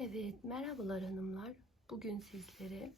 Evet, merhabalar hanımlar. Bugün sizlere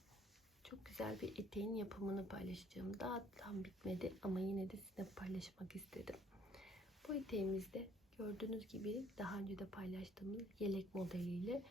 çok güzel bir eteğin yapımını paylaşacağım. Daha tam bitmedi ama yine de sizinle paylaşmak istedim. Bu eteğimizde gördüğünüz gibi daha önce de paylaştığımız yelek modeliyle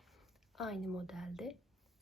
aynı modelde.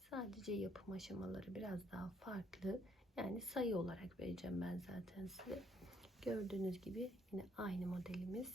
Sadece yapım aşamaları biraz daha farklı. Yani sayı olarak vereceğim ben zaten size. Gördüğünüz gibi yine aynı modelimiz.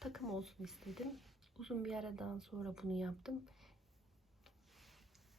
Takım olsun istedim. Uzun bir aradan sonra bunu yaptım.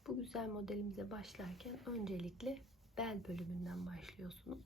Bu güzel modelimize başlarken öncelikle bel bölümünden başlıyorsunuz.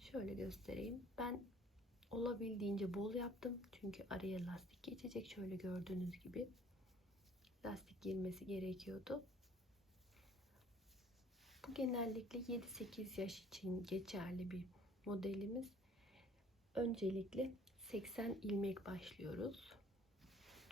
Şöyle göstereyim. Ben olabildiğince bol yaptım. Çünkü araya lastik geçecek. Şöyle gördüğünüz gibi lastik girmesi gerekiyordu. Bu genellikle 7-8 yaş için geçerli bir modelimiz. Öncelikle 80 ilmek başlıyoruz.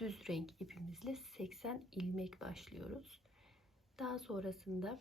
Düz renk ipimizle 80 ilmek başlıyoruz. Daha sonrasında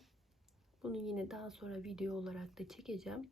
bunu yine daha sonra video olarak da çekeceğim.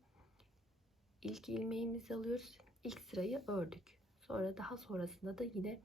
İlk ilmeğimizi alıyoruz. İlk sırayı ördük. Sonra daha sonrasında da yine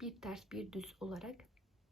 bir ters bir düz olarak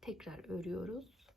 tekrar örüyoruz.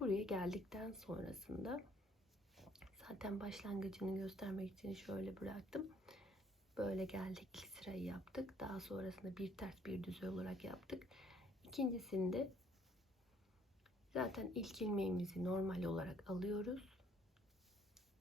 Buraya geldikten sonrasında zaten başlangıcını göstermek için şöyle bıraktım. Böyle geldik sırayı yaptık. Daha sonrasında bir ters bir düz olarak yaptık. İkincisinde zaten ilk ilmeğimizi normal olarak alıyoruz.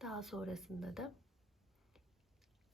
Daha sonrasında da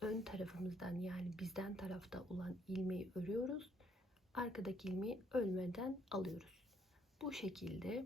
ön tarafımızdan yani bizden tarafta olan ilmeği örüyoruz. Arkadaki ilmeği ölmeden alıyoruz. Bu şekilde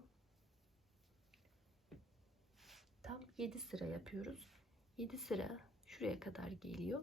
tam 7 sıra yapıyoruz. 7 sıra şuraya kadar geliyor.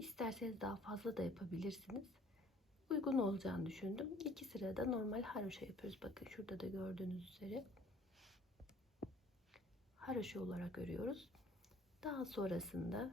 İsterseniz daha fazla da yapabilirsiniz. Uygun olacağını düşündüm. İki sırada normal haroşa yapıyoruz. Bakın şurada da gördüğünüz üzere. Haroşa olarak örüyoruz. Daha sonrasında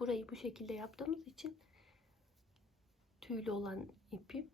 burayı bu şekilde yaptığımız için tüylü olan ipi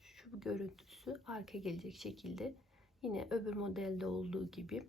şu görüntüsü arka gelecek şekilde yine öbür modelde olduğu gibi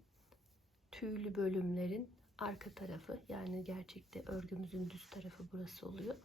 tüylü bölümlerin arka tarafı yani gerçekte örgümüzün düz tarafı burası oluyor.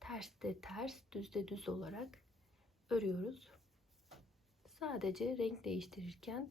Ters de ters, düz de düz olarak örüyoruz. Sadece renk değiştirirken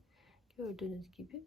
gördüğünüz gibi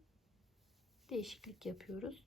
değişiklik yapıyoruz.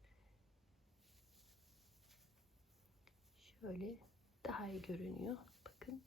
Şöyle daha iyi görünüyor. Bakın.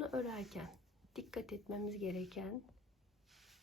Bunu örerken dikkat etmemiz gereken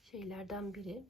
şeylerden biri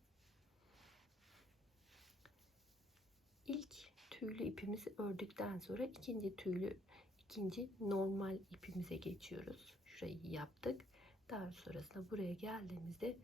ilk tüylü ipimizi ördükten sonra ikinci tüylü ikinci normal ipimize geçiyoruz. Şurayı yaptık. Daha sonrasında buraya geldiğimizde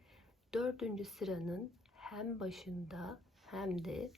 dördüncü sıranın hem başında hem de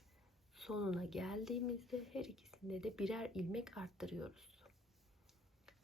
sonuna geldiğimizde her ikisinde de birer ilmek arttırıyoruz.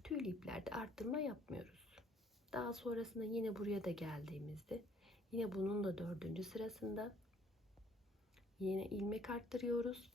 Tüylü iplerde arttırma yapmıyoruz. Daha sonrasında yine buraya da geldiğimizde yine bunun da dördüncü sırasında yine ilmek arttırıyoruz.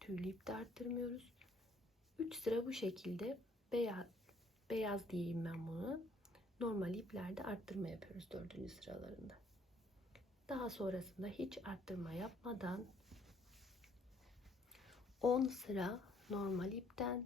Tüylü ip de arttırmıyoruz. 3 sıra bu şekilde beyaz beyaz diyeyim ben bunu. Normal iplerde arttırma yapıyoruz dördüncü sıralarında. Daha sonrasında hiç arttırma yapmadan 10 sıra normal ipten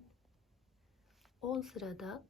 10 sırada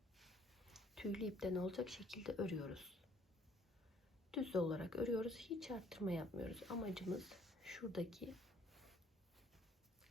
tüylü ipten olacak şekilde örüyoruz. Düz olarak örüyoruz. Hiç arttırma yapmıyoruz. Amacımız şuradaki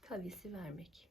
kavisi vermek.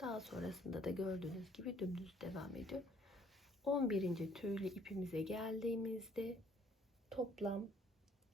Daha sonrasında da gördüğünüz gibi dümdüz devam ediyor. 11. tüylü ipimize geldiğimizde toplam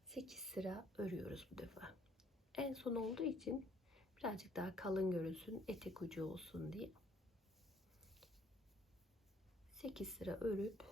8 sıra örüyoruz bu defa. En son olduğu için birazcık daha kalın görünsün, etek ucu olsun diye 8 sıra örüp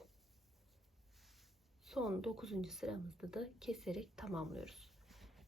son 9. sıramızda da keserek tamamlıyoruz.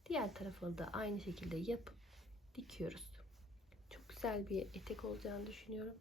Diğer tarafını da aynı şekilde yapıp dikiyoruz. Çok güzel bir etek olacağını düşünüyorum.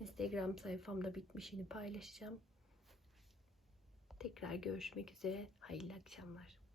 Instagram sayfamda bitmişini paylaşacağım. Tekrar görüşmek üzere. Hayırlı akşamlar.